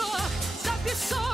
Stop your song.